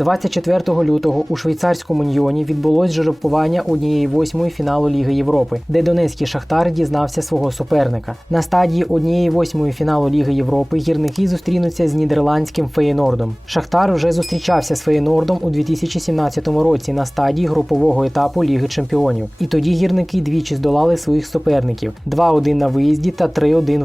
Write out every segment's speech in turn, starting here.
24 лютого у швейцарському Ньйоні відбулось жеребкування однієї восьмої фіналу Ліги Європи, де Донецький Шахтар дізнався свого суперника. На стадії однієї восьмої фіналу Ліги Європи гірники зустрінуться з нідерландським Феєнордом. Шахтар вже зустрічався з Феєнордом у 2017 році на стадії групового етапу Ліги Чемпіонів. І тоді гірники двічі здолали своїх суперників: 2-1 на виїзді та 3-1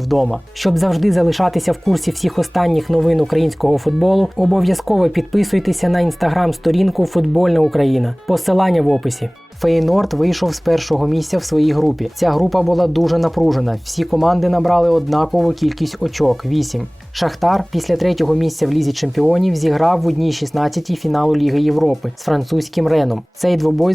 вдома. Щоб завжди залишатися в курсі всіх останніх новин українського футболу, обов'язково підписуйтеся на інстаграм-сторінку Футбольна Україна. Посилання в описі. Фейнорд вийшов з першого місця в своїй групі. Ця група була дуже напружена. Всі команди набрали однакову кількість очок 8. Шахтар після третього місця в лізі чемпіонів зіграв в одній 16-й фіналу Ліги Європи з французьким Реном. Цей двобой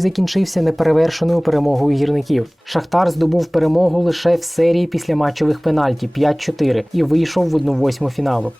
закінчився неперевершеною перемогою гірників. Шахтар здобув перемогу лише в серії після матчових пенальті 5-4 і вийшов в 1-8 фіналу.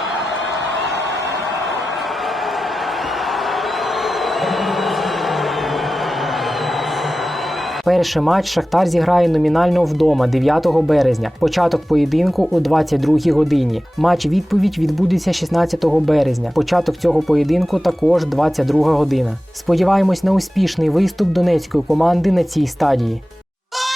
Перший матч Шахтар зіграє номінально вдома 9 березня. Початок поєдинку о 22-й годині. Матч відповідь відбудеться 16 березня. Початок цього поєдинку також 22 година. Сподіваємось на успішний виступ донецької команди на цій стадії.